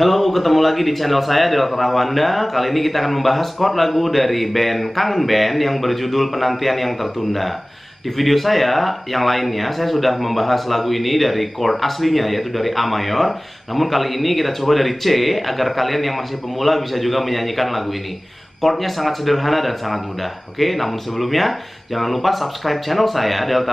Halo, ketemu lagi di channel saya Delta Rahwanda. Kali ini kita akan membahas chord lagu dari band Kangen Band yang berjudul Penantian yang Tertunda. Di video saya yang lainnya, saya sudah membahas lagu ini dari chord aslinya yaitu dari A mayor. Namun kali ini kita coba dari C agar kalian yang masih pemula bisa juga menyanyikan lagu ini. Chordnya sangat sederhana dan sangat mudah. Oke, namun sebelumnya jangan lupa subscribe channel saya Delta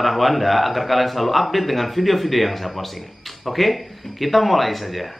Rahwanda agar kalian selalu update dengan video-video yang saya posting. Oke, kita mulai saja.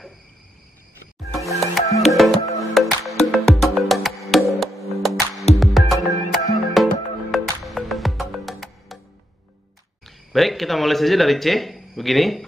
Baik, kita mulai saja dari C. Begini.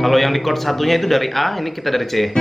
Kalau yang di chord satunya itu dari A, ini kita dari C.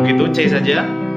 Begitu, C saja.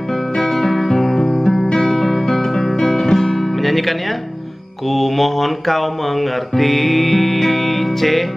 Menyanyikannya, Ku mohon kau mengerti C.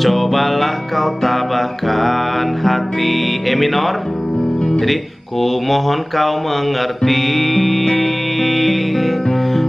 Cobalah kau tabahkan hati E minor. Jadi ku mohon kau mengerti.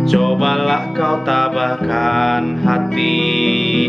Cobalah kau tabahkan hati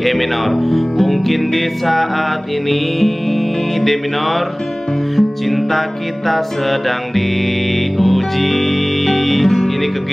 E minor. Mungkin di saat ini D minor Cinta kita sedang diuji. Ini ke G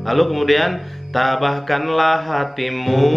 Lalu kemudian Tabahkanlah hatimu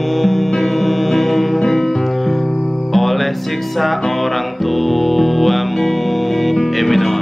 Oleh siksa orang tuamu. E minor.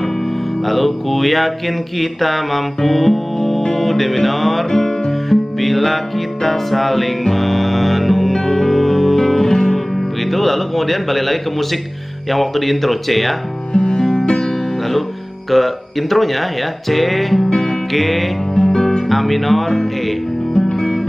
Lalu ku yakin kita mampu D minor. Bila kita saling menunggu. Begitu. Lalu kemudian balik lagi ke musik yang waktu di intro C ya. Lalu ke intronya ya. C G A minor E.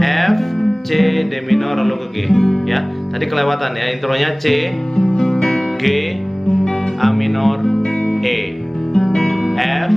F C D minor lalu ke G. Ya tadi kelewatan ya intronya C G A minor E. F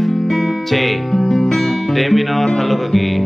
C D minor lalu ke G.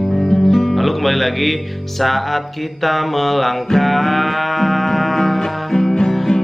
Lalu kembali lagi saat kita melangkah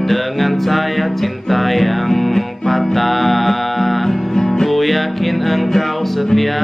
dengan saya cinta yang patah. Ku yakin engkau setia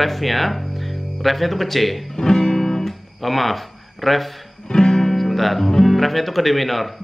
refnya refnya itu ke C. Oh, maaf ref sebentar. Refnya itu ke D minor.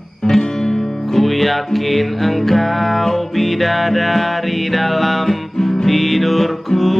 Ku yakin engkau bidadari dalam tidurku.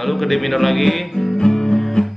Lalu ke D minor lagi.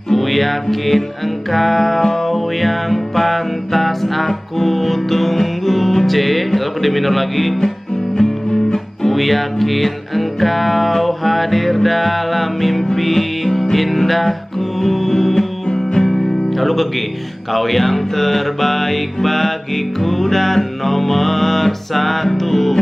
Ku yakin engkau yang pantas aku tunggu C. Lalu ke D minor lagi. Ku yakin engkau hadir dalam indahku. Lalu ke G. Kau yang terbaik bagiku dan nomor satu.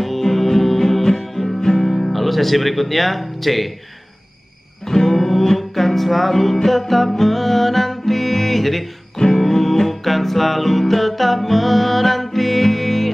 Lalu sesi berikutnya C. Ku kan selalu tetap menanti. Jadi ku kan selalu tetap menanti.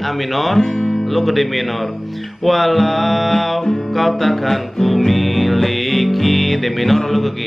A minor Lalu ke D minor. Walau kau takkan ku miliki D minor lalu ke G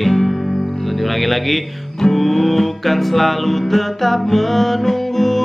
diulangi lagi Ku kan selalu tetap menunggu.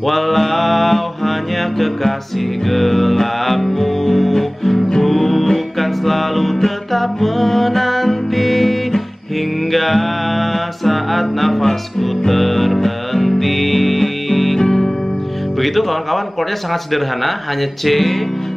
Walau hanya kekasih gelapmu Ku kan selalu tetap menanti Hingga saat nafasku terhenti. Begitu kawan-kawan chordnya sangat sederhana hanya C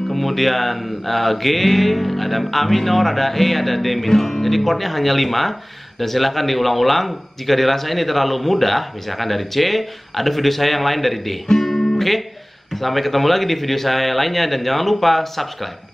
kemudian uh, G ada A minor ada E ada D minor. Jadi chordnya hanya 5 dan silahkan diulang-ulang. Jika dirasa ini terlalu mudah misalkan dari C ada video saya yang lain dari D. Oke? Sampai ketemu lagi di video saya lainnya. Dan jangan lupa subscribe